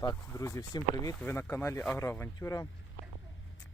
Так, друзі, всім привіт! Ви на каналі Агроавантюра.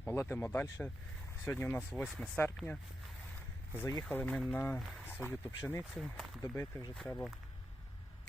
Молотимо далі. Сьогодні у нас 8 серпня. Заїхали ми на свою ту пшеницю, добити вже треба.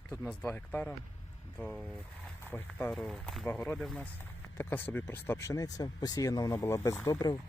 Тут у нас 2 гектара, до, по гектару два городи в нас. Така собі проста пшениця. Посіяна вона була без добрив.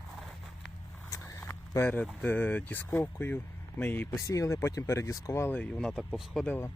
Перед е, дісковкою ми її посіяли, потім передіскували і вона так повсходила.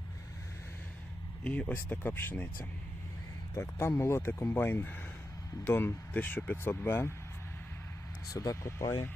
І ось така пшениця. Так, там молоти комбайн Дон 1500B. Сюди копає.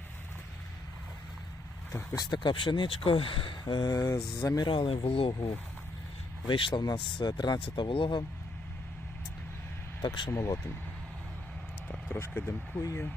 Так, ось така пшеничка. Е, заміряли вологу. Вийшла в нас 13-та волога. Так що молотим. Так, трошки димкує.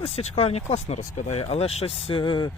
Ну, січкарня класно розкидає, але щось е,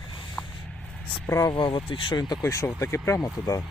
справа, от якщо він такий йшов таки прямо туди,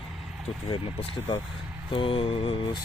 тут видно по слідах, то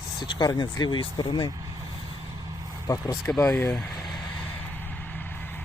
січкарня з лівої сторони так розкидає.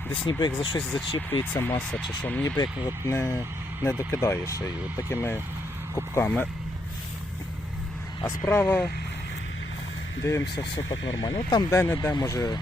Десь ніби як за щось зачіплюється маса чи що, ніби як от не, не докидає ще й от такими кубками. А справа дивимося, все так нормально. Ну там де-не-де може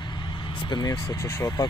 спинився чи що, а так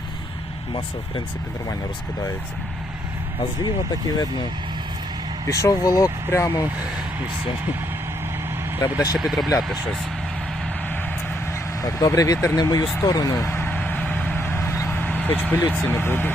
маса в принципі нормально розкидається. А зліва так і видно. Пішов волок прямо і все. Треба буде ще підробляти щось. Так, добре вітер не в мою сторону. Хоч пилюці не буду.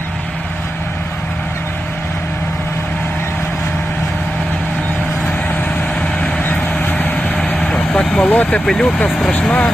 Так, так молоте, пилюка страшна,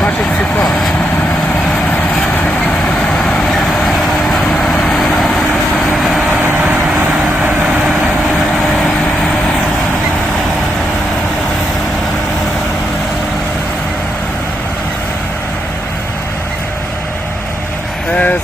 значить цікаво.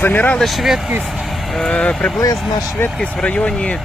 Заміряли швидкість, е, приблизна швидкість в районі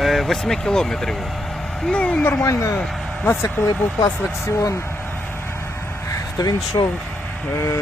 е, 8 кілометрів. Ну, нормально. У нас коли був клас Лексіон, то він йшов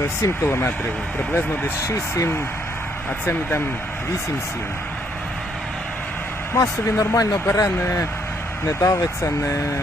е, 7 кілометрів, приблизно десь 6-7, а цим йдемо 8-7. Масові нормально бере, не, не давиться, не,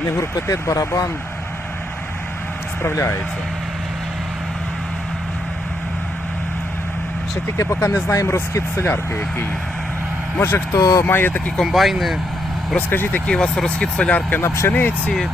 не гуркотить барабан, справляється. Ще тільки поки не знаємо розхід солярки який. Може хто має такі комбайни, розкажіть, який у вас розхід солярки на пшениці,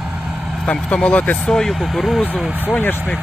там хто молоти сою, кукурузу, соняшник.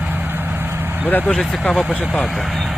Буде дуже цікаво почитати.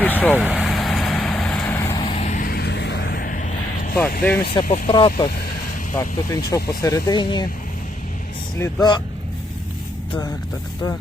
Пішов. Так, дивимося по втратах. Так, тут він посередині. Сліда. Так, так, так.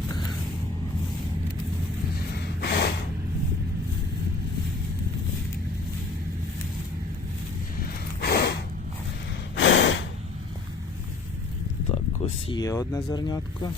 Так, ось є одне зернятко.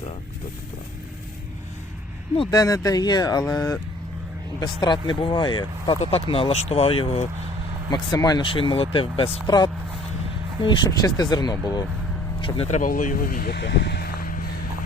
Так, так, так. Ну, де-не-де є, але без втрат не буває. Тато так налаштував його максимально, що він молотив без втрат. Ну і щоб чисте зерно було, щоб не треба було його віяти.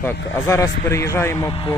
Так, а зараз переїжджаємо по...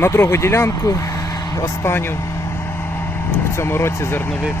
на другу ділянку останню в цьому році зернових.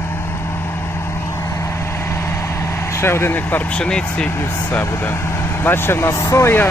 Ще один гектар пшениці і все буде. Далі в нас соя.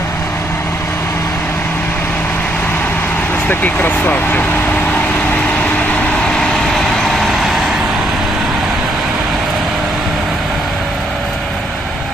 Ось такий красавчик.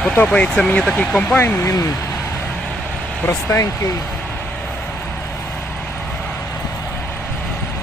Подобається мені такий комбайн, він простенький.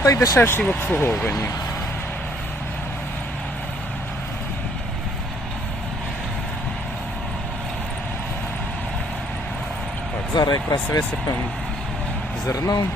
Та й дешевший в обслуговуванні. Так, зараз якраз висипемо зерно.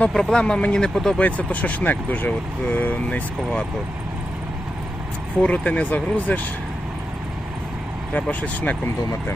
Ну, проблема мені не подобається, то що шнек дуже от, е, низьковато. фуру ти не загрузиш. Треба щось шнеком думати.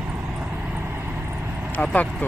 А так то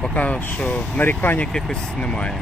поки що нарікань якихось немає.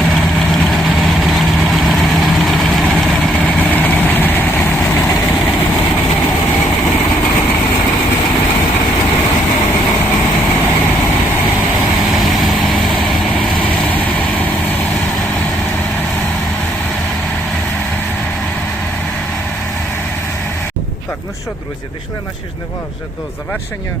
Ну що, друзі, дійшли наші жнива вже до завершення.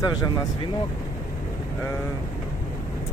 Це вже в нас вінок. Е,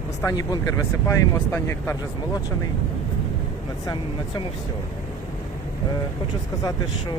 останній бункер висипаємо, останній гектар вже змолочений. На цьому, на цьому все. Хочу сказати, що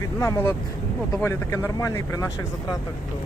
від намолот ну, доволі таки нормальний при наших затратах, то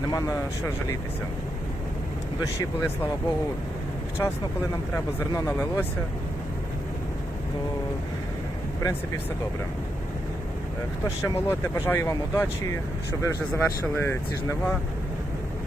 нема на що жалітися. Дощі були, слава Богу, вчасно, коли нам треба, зерно налилося, в принципі все добре. Е, Хто ще молоте, бажаю вам удачі, щоб ви вже завершили ці жнива.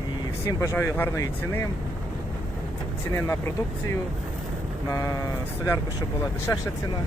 І всім бажаю гарної ціни, ціни на продукцію, на солярку, щоб була дешевша ціна.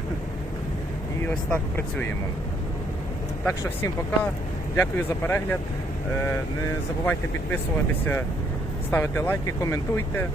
І ось так працюємо. Так що всім пока. Дякую за перегляд. Е, Не забувайте підписуватися, ставити лайки, коментуйте.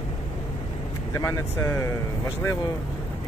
Для мене це важливо.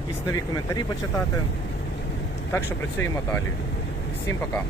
Якісь нові коментарі почитати. Так що працюємо далі. Всім пока.